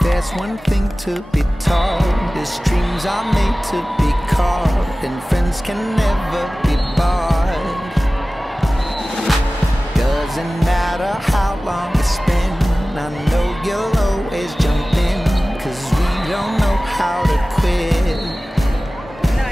that's one thing to be taught is dreams are made to be caught and friends can never be bought doesn't matter how long it's been I know you'll always jump in cause we don't know how to quit.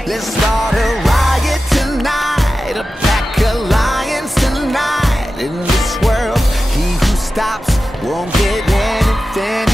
Let's start a riot tonight a pack alliance tonight. In this world he who stops won't get anything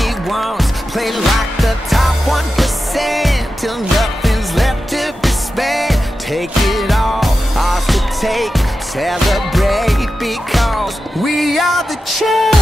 play like the top 1% till nothing's left to be spent. Take it all ours to take celebrate because we are the champions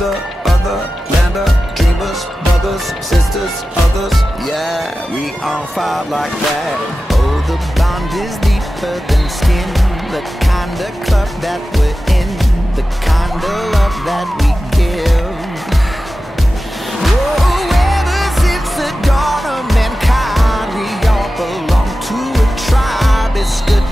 Other land of dreamers, brothers, sisters, others. Yeah, we on fire like that. Oh, the bond is deeper than skin. The kind of club that we're in,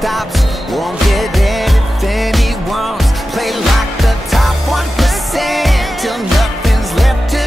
stops won't get anything he wants. Play like the top one percent till nothing's left to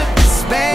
be.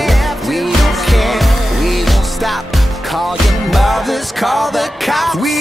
We don't care, we won't stop. Call your mothers, call the cops. We